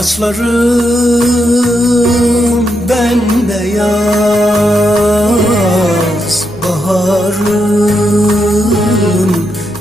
Saçlarım bembeyaz Baharım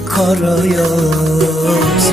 kara yaz.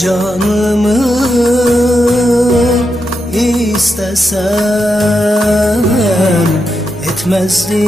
Canımı istesem Etmezdim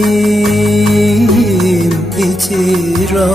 itiraz.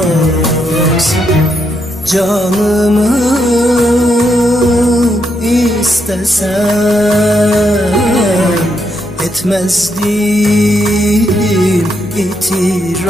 Canımı istesem Etmezdim itiraz.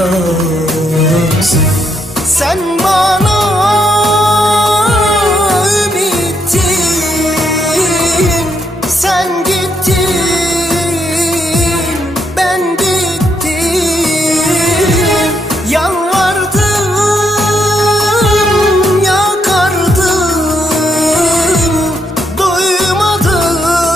Sen bana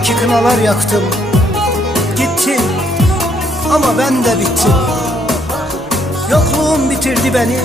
Ki kınalar yaktım. Gittin Ama ben de bittim. Yokluğum bitirdi beni.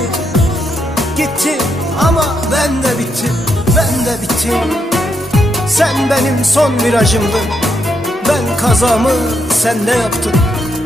Gitti ama ben de bittim. Ben de bittim. Sen benim son virajımdın. Ben kazamı sende yaptım.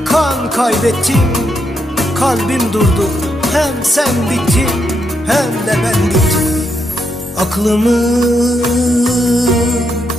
Kan kaybettim. Kalbim durdu. Hem sen bittin Hem de ben bittim. Aklımı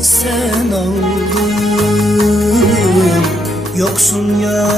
sen aldın Yoksun ya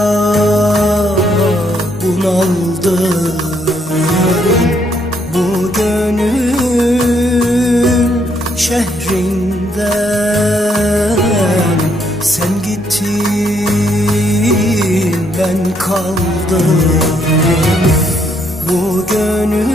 bunaldım Bu gönül şehrinden Sen gittin ben kaldım. Bu gönül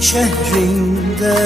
şehrinden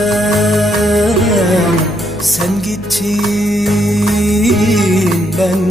Sen gittin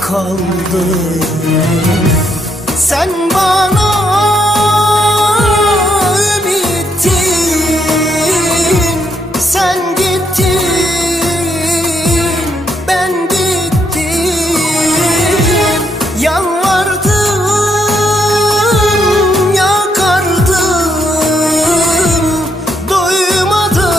ben kaldım. Sen bana